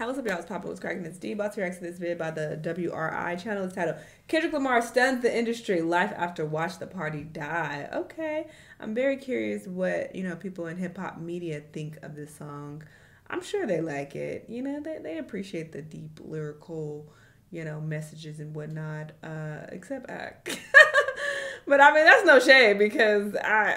Hi, what's up, y'all? It's was cracking this Dee. About to to this video by the WRI channel. It's titled Kendrick Lamar Stuns the Industry Life After Watch the Party Die. Okay. I'm very curious what, you know, people in hip hop media think of this song. I'm sure they like it. You know, they, they appreciate the deep lyrical, you know, messages and whatnot. Uh, except but I mean that's no shade because I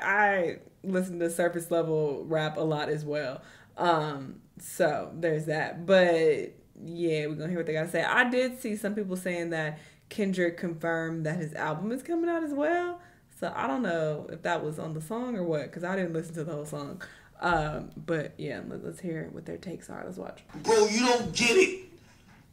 I listen to surface level rap a lot as well. Um, so there's that. But yeah, we're gonna hear what they gotta say. I did see some people saying that Kendrick confirmed that his album is coming out as well. So I don't know if that was on the song or what, because I didn't listen to the whole song. Um, but yeah, let, us hear what their takes are. Let's watch. Bro, you don't get it.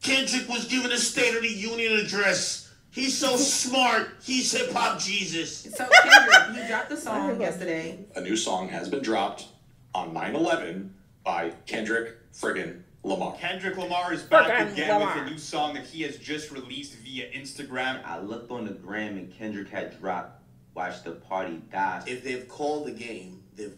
Kendrick was giving a State of the Union address. He's so smart. He's hip hop Jesus. So Kendrick, you dropped the song yesterday. A new song has been dropped on 9/11 by Kendrick friggin' Lamar. Kendrick Lamar is back Frickin' again Lamar. with a new song that he has just released via Instagram. I looked on the gram and Kendrick had dropped Watch the Party Die. If they've called the game, they've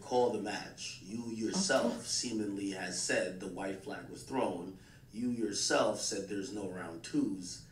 called the match. You yourself seemingly has said the white flag was thrown. You yourself said there's no round twos.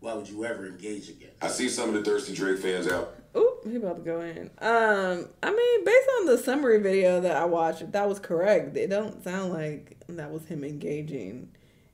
Why would you ever engage again? I see some of the thirsty Drake fans out. Ooh, he about to go in. Um, I mean, based on the summary video that I watched, that was correct. It don't sound like that was him engaging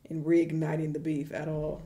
and reigniting the beef at all.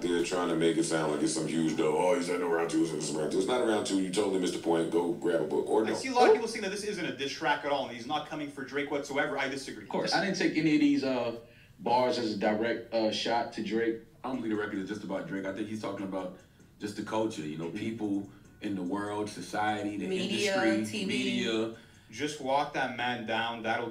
They're trying to make it sound like it's some huge dough. Oh, he's at no round two, it's round two. It's not a round two. You totally missed the point. Go grab a book or I see a lot of people saying that this isn't a diss track at all, and he's not coming for Drake whatsoever. I disagree. Of course, I didn't take any of these uh, bars as a direct uh, shot to Drake. I don't believe the record is just about Drake. I think he's talking about just the culture, you know, people in the world, society, the Media, industry, TV. media. Just walk that man down. That'll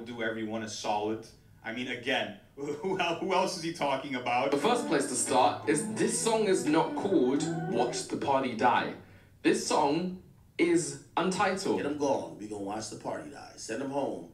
do everyone a solid. I mean, again, who, who else is he talking about? The first place to start is this song is not called Watch the Party Die. This song is untitled. Get him gone. We gonna watch the party die. Send him home.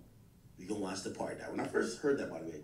We gonna watch the party die. When I first heard that, by the way,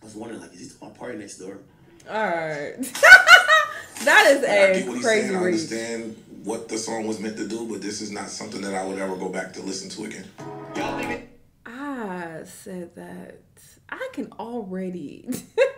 I was wondering, like, is he talking about PartyNextDoor? All right, that is I a get what he's crazy saying. I understand what the song was meant to do, but this is not something that I would ever go back to listen to again. Y'all think it- I said that I can already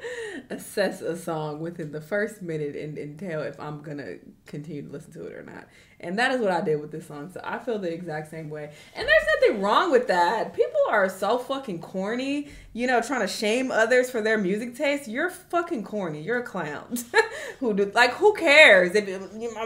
assess a song within the first minute and, and tell if I'm gonna continue to listen to it or not. And that is what I did with this song. So I feel the exact same way. And there's nothing wrong with that. People are so fucking corny, you know, trying to shame others for their music taste. You're fucking corny. You're a clown. who do like who cares if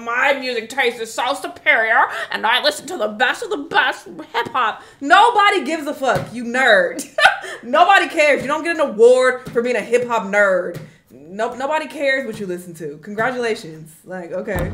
my music taste is so superior and I listen to the best of the best hip hop. Nobody gives a fuck, you nerd. nobody cares. You don't get an award for being a hip hop nerd. Nope, nobody cares what you listen to. Congratulations. Like, okay.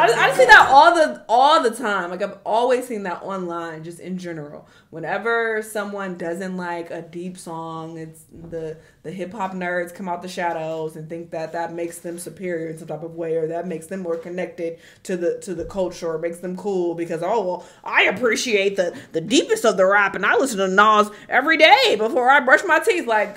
I I see that all the all the time. Like I've always seen that online, just in general. Whenever someone doesn't like a deep song, it's the the hip hop nerds come out the shadows and think that that makes them superior in some type of way, or that makes them more connected to the to the culture, or makes them cool because oh well, I appreciate the the deepest of the rap, and I listen to Nas every day before I brush my teeth. Like,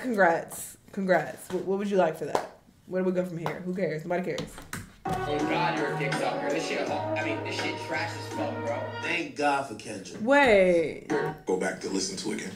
congrats, congrats. What, what would you like for that? Where do we go from here? Who cares? Nobody cares. Oh God, you're a dick sucker. This shit, I mean, this shit trash as fuck, bro. Thank God for Kendrick. Wait. Go back to listen to it again.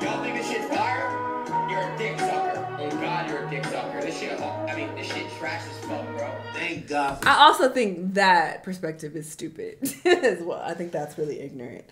Y'all think this shit's fire? You're a dick sucker. Oh God, you're a dick sucker. This shit, I mean, this shit trash as fuck, bro. Thank God for I also think that perspective is stupid as well. I think that's really ignorant.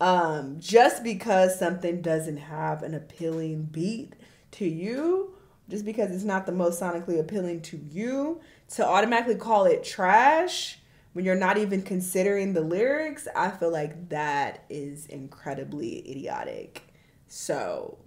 Um, just because something doesn't have an appealing beat to you, just because it's not the most sonically appealing to you, to automatically call it trash when you're not even considering the lyrics, I feel like that is incredibly idiotic. So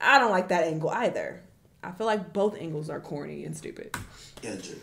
I don't like that angle either. I feel like both angles are corny and stupid. Kendrick.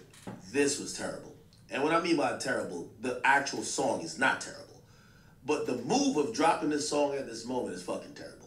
This was terrible. And what I mean by terrible, the actual song is not terrible. But the move of dropping this song at this moment is fucking terrible.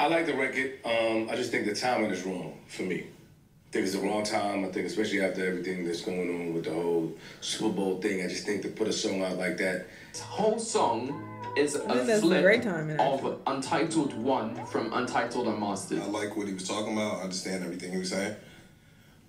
I like the record. Um, I just think the timing is wrong for me. I think it's the wrong time. I think, especially after everything that's going on with the whole Super Bowl thing, I just think to put a song out like that. This whole song is a think that's flip great timing, of Untitled One from Untitled Unmastered. I like what he was talking about. I understand everything he was saying.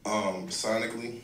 Um, sonically,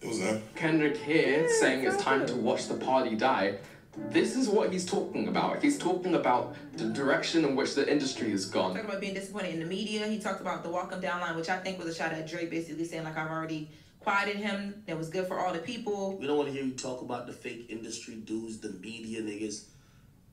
it was him. Kendrick here saying it's time to watch the party die. This is what he's talking about. He's talking about the direction in which the industry has gone. Talking about being disappointed in the media. He talked about the walk 'em down line, which I think was a shot at Drake, basically saying like I've already quieted him. That was good for all the people. We don't want to hear you talk about the fake industry dudes, the media niggas.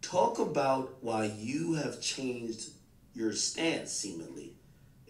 Talk about why you have changed your stance, seemingly.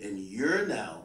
And you're now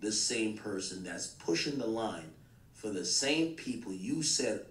the same person that's pushing the line for the same people you said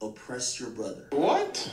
oppressed your brother. What?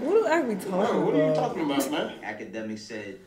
What are we talking about? What are you talking about, man? Akademiks said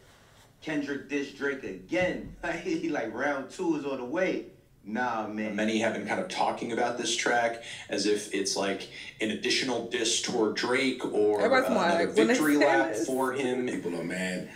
Kendrick diss Drake again. he like round two is on the way. Nah, man. Many have been kind of talking about this track as if it's like an additional diss toward Drake or uh, like, another victory lap this- for him. People are mad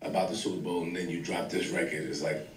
about the Super Bowl, and then you drop this record. It's like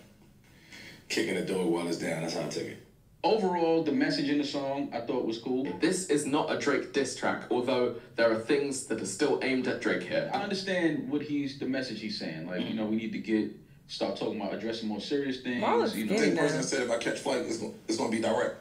kicking the door while it's down. That's how I take it. Overall, the message in the song I thought was cool. This is not a Drake diss track, although there are things that are still aimed at Drake here. I understand what he's the message he's saying. Like, you know, we need to get start talking about addressing more serious things. you know, Same person that said if I catch flight, it's gonna, it's gonna be direct.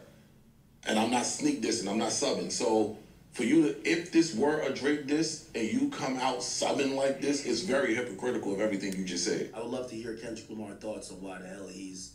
And I'm not sneak dissing, I'm not subbing. So for you to, if this were a Drake diss and you come out subbing like this, it's very hypocritical of everything you just said. I would love to hear Kendrick Lamar thoughts on why the hell he's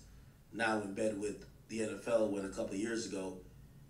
now in bed with the NFL when a couple of years ago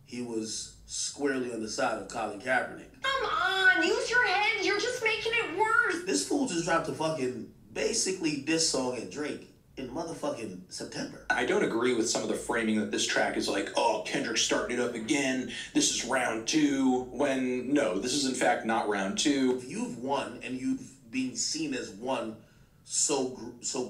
he was squarely on the side of Colin Kaepernick. Come on, use your head. You're just making it worse. This fool just dropped a fucking basically diss song at Drake in motherfucking September. I don't agree with some of the framing that this track is like, oh, Kendrick's starting it up again. This is round two. When no, this is in fact not round two. If you've won and you've been seen as one so gr- so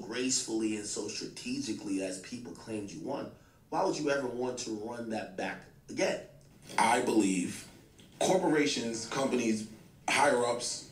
gracefully and so strategically as people claimed you won, why would you ever want to run that back again? I believe corporations, companies, higher ups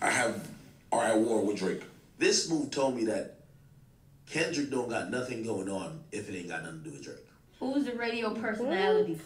have are at war with Drake. This move told me that Kendrick don't got nothing going on if it ain't got nothing to do with Drake. Who's the radio personality?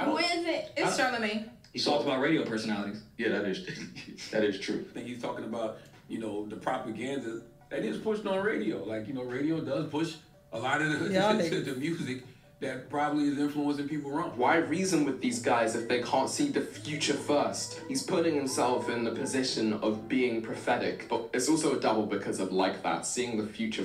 Who is it? It's Charlamagne. He talked about radio personalities. Yeah, that is that is true. I think he's talking about you know the propaganda that is pushed on radio. Like you know, radio does push a lot of the, Y'all the, music that probably is influencing people wrong. Why reason with these guys if they can't see the future first? He's putting himself in the position of being prophetic, but it's also a double because of Like That, seeing the future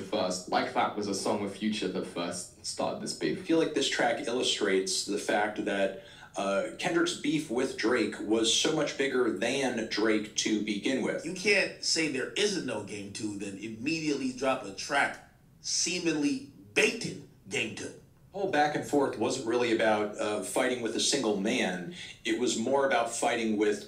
first. Like That was a song with Future that first started this beef. I feel like this track illustrates the fact that uh, Kendrick's beef with Drake was so much bigger than Drake to begin with. You can't say there isn't no game two, then immediately drop a track seemingly baiting game two. whole back and forth wasn't really about uh, fighting with a single man. It was more about fighting with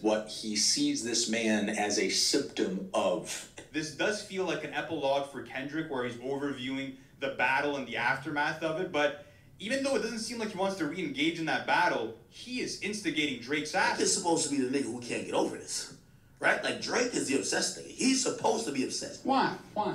what he sees this man as a symptom of. This does feel like an epilogue for Kendrick where he's overviewing the battle and the aftermath of it, but even though it doesn't seem like he wants to re-engage in that battle, he is instigating Drake's ass. Drake is supposed to be the nigga who can't get over this. Right? Like Drake is the obsessed nigga. He's supposed to be obsessed. Why? Why?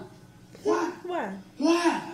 Why? Why? Why?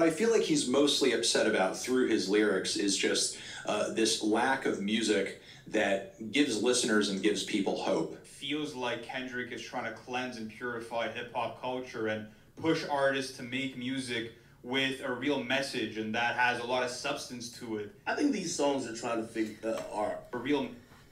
What I feel like he's mostly upset about through his lyrics is just uh, this lack of music that gives listeners and gives people hope. feels like Kendrick is trying to cleanse and purify hip hop culture and push artists to make music with a real message and that has a lot of substance to it. I think these songs are trying to figure uh, are a real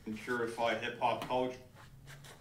and purify hip hop culture.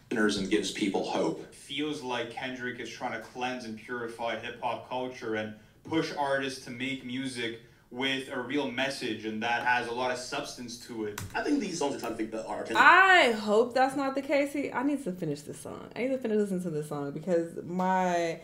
Listeners and gives people hope. Feels like Kendrick is trying to cleanse and purify hip hop culture and push artists to make music with a real message and that has a lot of substance to it. I think these songs are trying to figure are I hope that's not the case. See, I need to finish this song. I need to finish listening to this song because my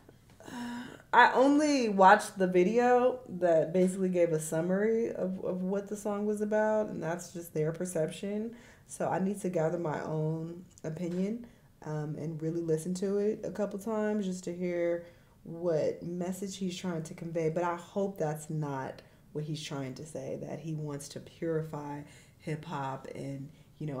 I only watched the video that basically gave a summary of, of what the song was about, and that's just their perception. So I need to gather my own opinion um, and really listen to it a couple times just to hear what message he's trying to convey. But I hope that's not what he's trying to say, that he wants to purify hip hop and, you know,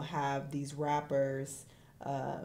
have these rappers uh,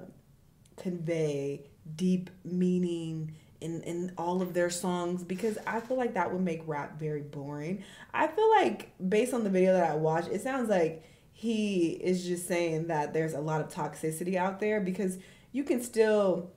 convey deep meaning in, in all of their songs because I feel like that would make rap very boring. I feel like based on the video that I watched, it sounds like he is just saying that there's a lot of toxicity out there because you can still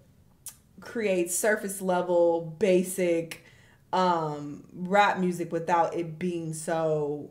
create surface level basic um rap music without it being so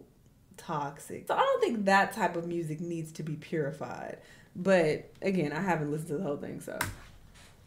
toxic. So I don't think that type of music needs to be purified. But again, I haven't listened to the whole thing, so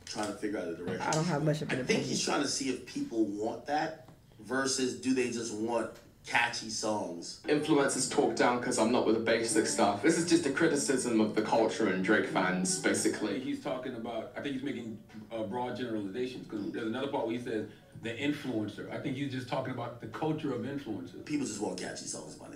trying to figure out the direction. I don't have much of an I think he's trying to see if people want that versus do they just want catchy songs. Influencers talk down because I'm not with the basic stuff. This is just a criticism of the culture and Drake fans, basically. He's talking about, I think he's making uh, broad generalizations because there's another part where he says the influencer. I think he's just talking about the culture of influencers. People just want catchy songs, my nigga.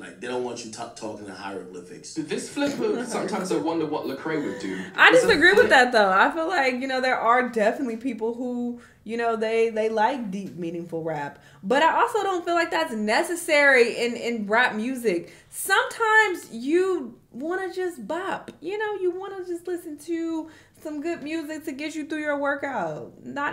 Like they don't want you t- talking in hieroglyphics. This flipper, sometimes I wonder what Lecrae would do. I disagree with that though. I feel like you know there are definitely people who you know they they like deep, meaningful rap, but I also don't feel like that's necessary in in rap music. Sometimes you want to just bop. You know, you want to just listen to some good music to get you through your workout. Not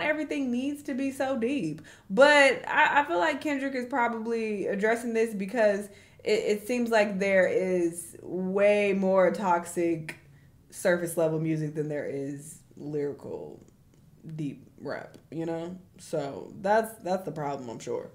everything needs to be so deep, but I, I feel like Kendrick is probably addressing this because it, it seems like there is way more toxic surface level music than there is lyrical deep rap, you know? So that's that's the problem, I'm sure.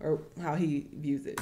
Or how he views it.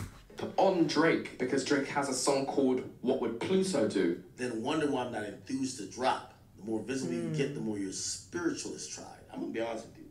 On Drake, because Drake has a song called What Would Pluto Do? Then wonder why I'm not enthused to drop. The more visible mm. you get, the more your spiritualist tried. I'm gonna be honest with you.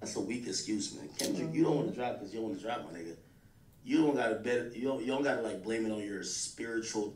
That's a weak excuse, man. Kendrick, mm-hmm. you don't want to drop because you don't want to drop, my nigga you don't gotta bet you don't you don't gotta like blame it on your spiritual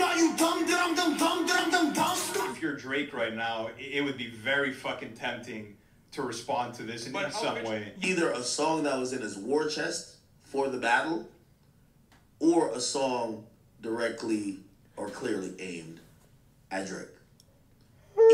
If you're Drake right now, it would be very fucking tempting to respond to this in, in some way. Either a song that was in his war chest for the battle, or a song directly or clearly aimed at Drake.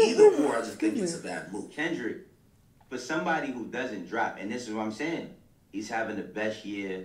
Either or, I just think it's a bad move. Kendrick, for somebody who doesn't drop, and this is what I'm saying, he's having the best year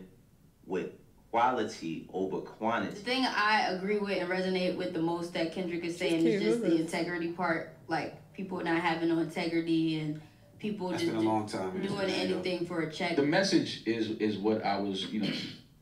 with quality over quantity. The thing I agree with and resonate with the most that Kendrick is saying is just the integrity part. Like people not having no integrity and people That's just been a long time. doing anything for a check. The message is is what I was, you know,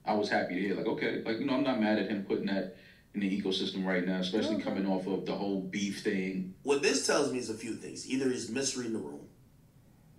I was happy to hear. Like, okay, like you know, I'm not mad at him putting that in the ecosystem right now, especially coming off of the whole beef thing. What this tells me is a few things. Either he's misreading the room,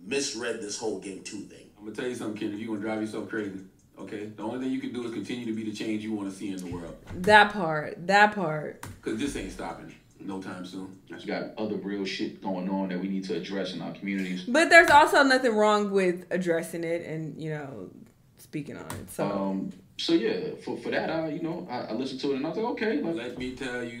misread this whole game two thing. I'm gonna tell you something, Kendrick. You gonna drive yourself crazy. Okay, the only thing you can do is continue to be the change you want to see in the world. That part, that part. Cause this ain't stopping no time soon. We got other real shit going on that we need to address in our communities. But there's also nothing wrong with addressing it and you know speaking on it. So um, so yeah, for, for that, I you know I, I listened to it and I was like, okay. Like, Let me tell you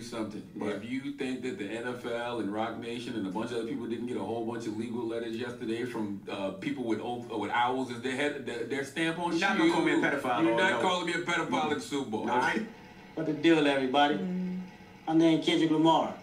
something. Yeah. If you think that the NFL and Roc Nation and a bunch of other people didn't get a whole bunch of legal letters yesterday from uh, people with with owls as their head their, their stamp on You're not gonna call me a pedophile. You're not no. calling me a pedophile in Super Bowl. All right. What the deal, everybody? Mm. I'm named Kendrick Lamar,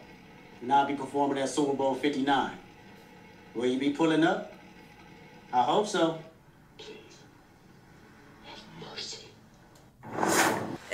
and I'll be performing at Super Bowl 59. Will you be pulling up? I hope so.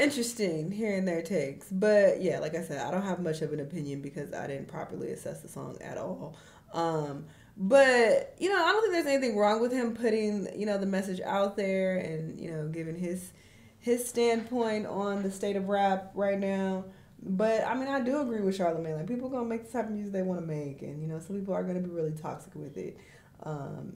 Interesting hearing their takes. But yeah, like I said, I don't have much of an opinion because I didn't properly assess the song at all. Um, but you know, I don't think there's anything wrong with him putting you know the message out there and you know giving his his standpoint on the state of rap right now. But I mean, I do agree with Charlamagne. Like people gonna make the type of music they want to make, and you know, some people are gonna be really toxic with it, um,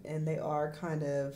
and they are kind of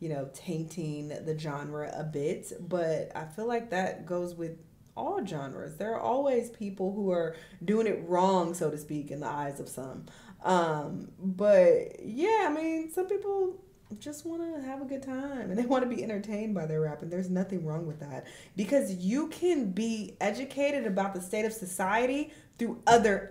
you know, tainting the genre a bit, but I feel like that goes with all genres. There are always people who are doing it wrong, so to speak, in the eyes of some. Um, but yeah, I mean, some people just want to have a good time and they want to be entertained by their rap and there's nothing wrong with that because you can be educated about the state of society through other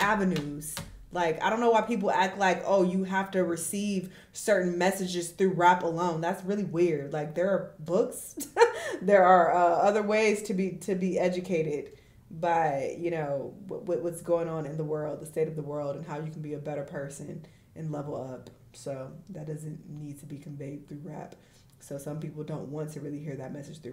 avenues like, I don't know why people act like, oh, you have to receive certain messages through rap alone. That's really weird. Like, there are books, there are uh, other ways to be to be educated by you know what, what's going on in the world, the state of the world, and how you can be a better person and level up. So that doesn't need to be conveyed through rap. So some people don't want to really hear that message through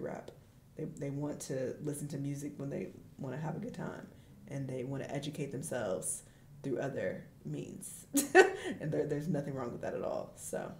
rap. They they want to listen to music when they want to have a good time and they want to educate themselves through other means. and there, there's nothing wrong with that at all. So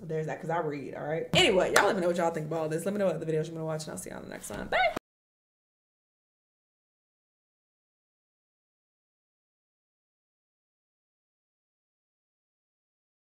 there's that because I read, all right? Anyway, y'all let me know what y'all think about all this. Let me know what the videos you want to watch, and I'll see y'all on the next one. Bye.